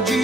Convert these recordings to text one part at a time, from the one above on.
de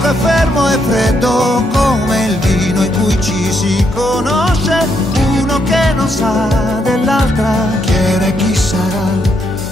comunque fermo e freddo come il vino in cui ci si conosce uno che non sa dell'altra chi era e chi sarà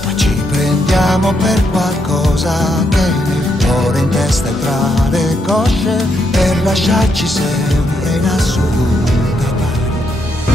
ma ci prendiamo per qualcosa che nel cuore in testa e tra le cosce per lasciarci sempre in assoluta pace.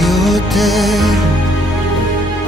Io e te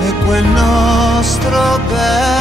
e quel nostro bene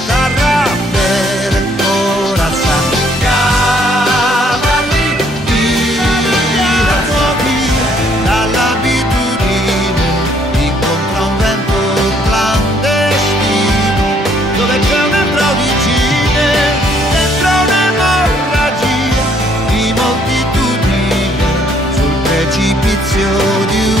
precipizio di un